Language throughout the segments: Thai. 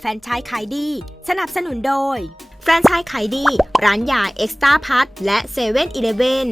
แฟนชายขายดี สนับสนุนโดย แฟรนไชส์ขายดี ร้านยาเอ็กซ์ตาพัทและเซเว่นอีเลเวน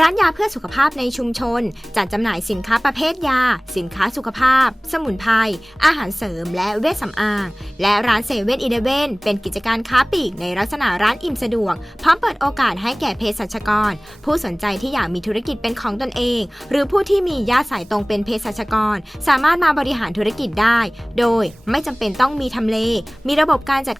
ร้านยาเพื่อสุขภาพในชุมชน จัดจำหน่ายสินค้าประเภทยา สินค้าสุขภาพ สมุนไพร อาหารเสริม และเวชสำอาง และร้านเซเว่นอีเลเว่นเป็นกิจการค้าปลีกในลักษณะร้านอิ่มสะดวก พร้อมเปิดโอกาสให้แก่เภสัชกร ผู้สนใจที่อยากมีธุรกิจเป็นของตนเอง หรือผู้ที่มีญาติสายตรงเป็นเภสัชกร สามารถมาบริหารธุรกิจได้ โดยไม่จำเป็นต้องมีทำเล มีระบบการจัด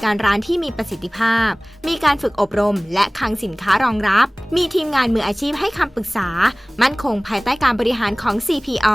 การร้านที่มีประสิทธิภาพ มีการฝึกอบรม และคลังสินค้ารองรับ มีทีมงานมืออาชีพให้คำปรึกษา มั่นคงภายใต้การบริหารของ CPO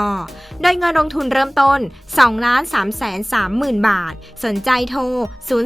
โดยเงินลงทุนเริ่มต้น2ล้าน3แสน3หมื่นบาท สนใจโทร 02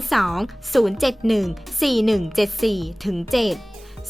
071 4174ถึง7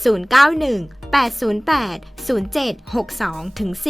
091 808 0762ถึง4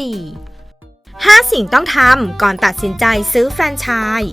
5 สิ่งต้องทำก่อนตัดสินใจซื้อแฟรนไชส์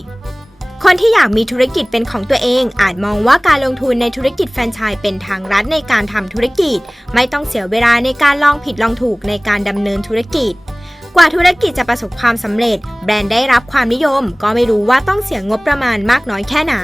คนที่อยากมีธุรกิจเป็นของตัวเอง อาจมองว่าการลงทุนในธุรกิจแฟรนไชส์เป็นทางลัดในการทำธุรกิจ ไม่ต้องเสียเวลาในการลองผิดลองถูกในการดำเนินธุรกิจ กว่าธุรกิจจะประสบความสำเร็จ แบรนด์ได้รับความนิยม ก็ไม่รู้ว่าต้องเสียงบประมาณมากน้อยแค่ไหน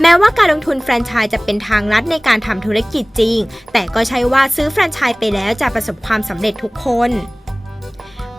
แม้ว่าการลงทุนแฟรนไชส์จะเป็นทางลัดในการทำธุรกิจจริง แต่ก็ใช่ว่าซื้อแฟรนไชส์ไปแล้วจะประสบความสำเร็จทุกคน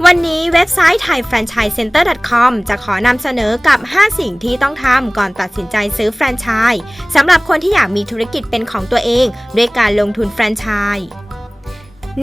วันนี้เว็บไซต์ thaifranchisecenter.com จะขอนำเสนอกับ 5 สิ่งที่ต้องทำก่อนตัดสินใจซื้อแฟรนไชส์สำหรับคนที่อยากมีธุรกิจเป็นของตัวเอง ด้วยการลงทุนแฟรนไชส์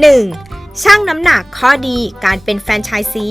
1. ช่างน้ำหนักข้อดีการเป็นแฟรนไชส์ซี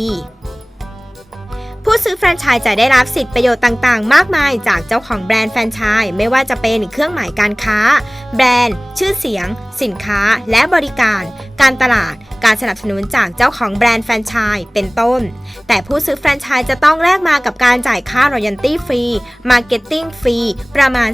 ซื้อแฟรนไชส์จะได้รับสิทธิประโยชน์ต่างๆ มากมาย จากเจ้าของแบรนด์แฟรนไชส์ไม่ว่าจะเป็นเครื่องหมายการค้า แบรนด์ ชื่อเสียง สินค้า และบริการ การตลาด การสนับสนุนจากเจ้าของแบรนด์แฟรนไชส์เป็นต้น แต่ผู้ซื้อแฟรนไชส์จะต้องแลกมากับการจ่ายค่ารอยัลตี้ฟรีมาร์เก็ตติ้งฟรีประมาณ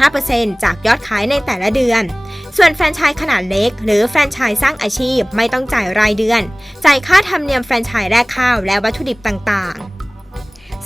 3-5%จากยอดขายในแต่ละเดือน ส่วนแฟรนไชส์ขนาดเล็ก หรือแฟรนไชส์สร้างอาชีพไม่ต้องจ่ายรายเดือน จ่ายค่าธรรมเนียมแฟรนไชส์แรกข้าวและวัตถุดิบต่างๆ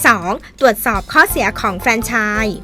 2. ตรวจสอบข้อเสียของแฟรนไชส์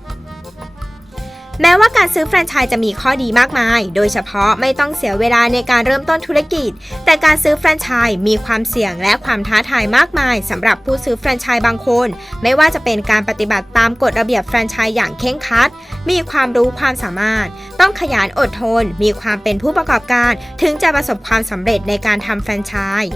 แม้ว่าการซื้อแฟรนไชส์จะมีข้อดีมากมาย โดยเฉพาะไม่ต้องเสียเวลาในการเริ่มต้นธุรกิจ แต่การซื้อแฟรนไชส์มีความเสี่ยงและความท้าทายมากมายสำหรับผู้ซื้อแฟรนไชส์บางคน ไม่ว่าจะเป็นการปฏิบัติตามกฎระเบียบแฟรนไชส์อย่างเคร่งครัด มีความรู้ความสามารถ ต้องขยันอดทน มีความเป็นผู้ประกอบการ ถึงจะประสบความสำเร็จในการทำแฟรนไชส์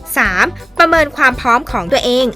3. ประเมินความพร้อมของตัวเอง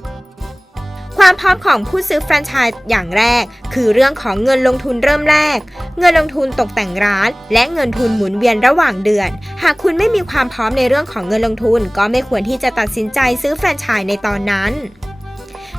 ความพร้อมของผู้ซื้อแฟรนไชส์อย่างแรก คือเรื่องของเงินลงทุนเริ่มแรก เงินลงทุนตกแต่งร้าน และเงินทุนหมุนเวียนระหว่างเดือน หากคุณไม่มีความพร้อมในเรื่องของเงินลงทุน ก็ไม่ควรที่จะตัดสินใจซื้อแฟรนไชส์ในตอนนั้น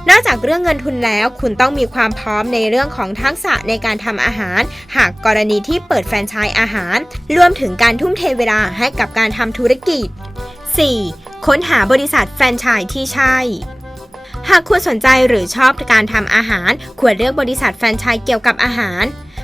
นอกจากเรื่องเงินทุนแล้ว คุณต้องมีความพร้อมในเรื่องของทักษะในการทำอาหาร หากกรณีที่เปิดแฟรนไชส์อาหาร รวมถึงการทุ่มเทเวลาให้กับการทำธุรกิจ 4. ค้นหาบริษัทแฟรนไชส์ที่ใช่ หากคุณสนใจหรือชอบการทำอาหาร ควรเลือกบริษัทแฟรนไชส์เกี่ยวกับอาหาร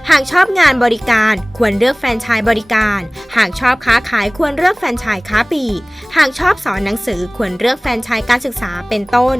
หากชอบงานบริการ ควรเลือกแฟรนไชส์บริการ หากชอบค้าขายควรเลือกแฟรนไชส์ค้าปลีก หากชอบสอนหนังสือควรเลือกแฟรนไชส์การศึกษาเป็นต้น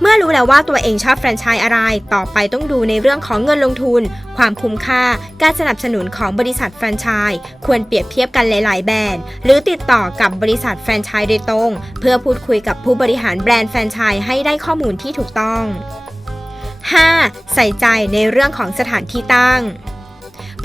เมื่อรู้แล้วว่าตัวเองชอบแฟรนไชส์อะไร ต่อไปต้องดูในเรื่องของเงินลงทุน ความคุ้มค่า การสนับสนุนของบริษัทแฟรนไชส์ควรเปรียบเทียบกันหลาย ๆ แบรนด์ หรือติดต่อกับบริษัทแฟรนไชส์โดยตรง เพื่อพูดคุยกับผู้บริหารแบรนด์แฟรนไชส์ให้ได้ข้อมูลที่ถูกต้อง 5. ใส่ใจในเรื่องของสถานที่ตั้ง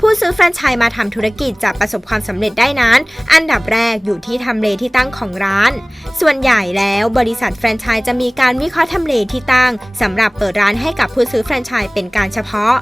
ผู้ซื้อแฟรนไชส์มาทำธุรกิจจะประสบความสำเร็จได้นั้น อันดับแรกอยู่ที่ทำเลที่ตั้งของร้าน ส่วนใหญ่แล้วบริษัทแฟรนไชส์จะมีการวิเคราะห์ทำเลที่ตั้งสำหรับเปิดร้านให้กับผู้ซื้อแฟรนไชส์เป็นการเฉพาะ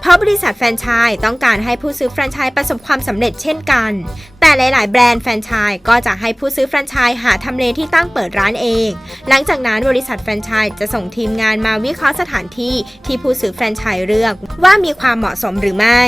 เพราะบริษัทแฟรนไชส์ต้องการให้ผู้ซื้อแฟรนไชส์ประสบความสำเร็จเช่นกัน แต่หลาย ๆ แบรนด์แฟรนไชส์ก็จะให้ผู้ซื้อแฟรนไชส์หาทำเลที่ตั้งเปิดร้านเอง หลังจากนั้นบริษัทแฟรนไชส์จะส่งทีมงานมาวิเคราะห์สถานที่ที่ผู้ซื้อแฟรนไชส์เลือกว่ามีความเหมาะสมหรือไม่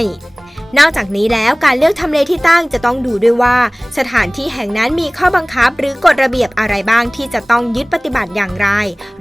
นอกจากนี้แล้วการเลือกทำเลที่ตั้งจะต้องดูด้วยว่า สถานที่แห่งนั้นมีข้อบังคับ หรือกฎระเบียบอะไรบ้างที่จะต้องยึดปฏิบัติอย่างไร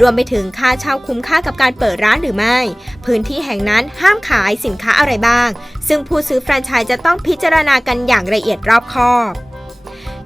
รวมไปถึงค่าเช่าคุ้มค่ากับการเปิดร้านหรือไม่ พื้นที่แห่งนั้นห้ามขายสินค้าอะไรบ้าง ซึ่งผู้ซื้อแฟรนไชส์จะต้องพิจารณากันอย่างละเอียดรอบคอบ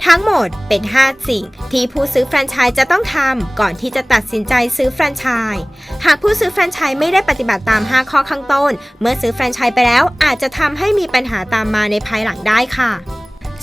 ทั้งหมดเป็น 5 สิ่ง ที่ผู้ซื้อแฟรนไชส์จะต้องทำก่อนที่จะตัดสินใจซื้อแฟรนไชส์หากผู้ซื้อแฟรนไชส์ไม่ได้ปฏิบัติตาม 5 ข้อข้างต้น เมื่อซื้อแฟรนไชส์ไปแล้ว อาจจะทำให้มีปัญหาตามมาในภายหลังได้ค่ะ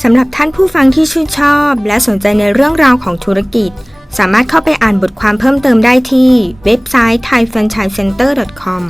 สำหรับท่านผู้ฟังที่ชื่นชอบ และสนใจในเรื่องราวของธุรกิจ สามารถเข้าไปอ่านบทความเพิ่มเติมได้ที่เว็บไซต์ thaifranchisecenter.com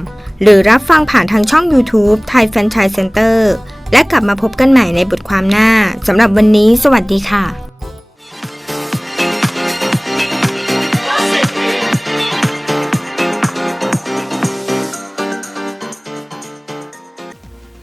หรือรับฟังผ่านทางช่อง YouTube Thai Franchise Center และกลับมาพบกันใหม่ในบทความหน้าสำหรับวันนี้ สวัสดีค่ะ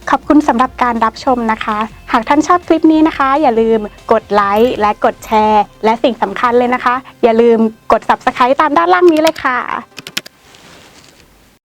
ขอบคุณสำหรับการรับชมนะคะ หากท่านชอบคลิปนี้นะคะ อย่าลืมกดไลค์และกดแชร์ และสิ่งสำคัญเลยนะคะ อย่าลืมกด Subscribe ตามด้านล่างนี้เลยค่ะ